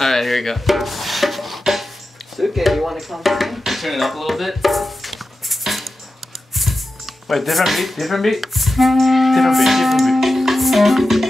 Alright, here we go. Suke, you want to come sing? Turn it up a little bit. Wait, different beat, different beat? Different beat, different beat.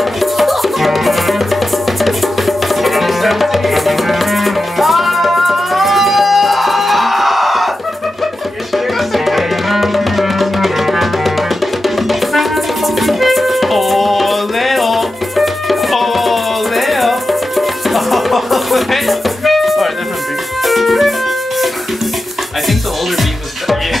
I think the older beat was better. Yeah.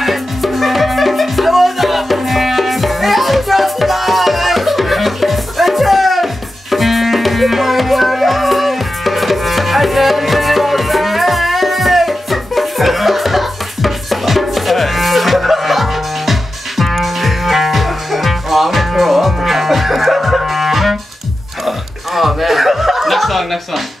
Oh man. Next song, next song.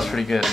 Was pretty good.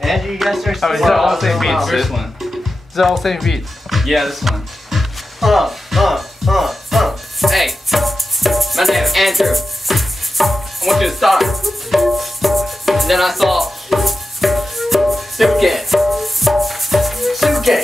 Andrew, you guys start Oh, is singing. that all same one. beats? First Is one. it all same beat? Yeah, this one. Uh, uh, uh, uh. Hey, my name's Andrew. I went to the start. And then I saw Suke. Suke.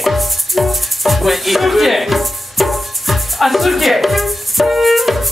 Went eat Asuke!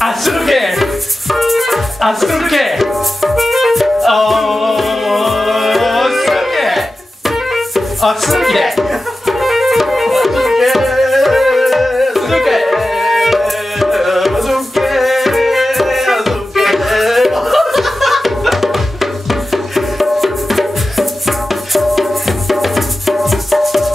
Asuke! Asuke! Asuke! Asuke!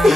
Should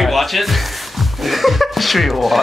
we watch it? Should you watch.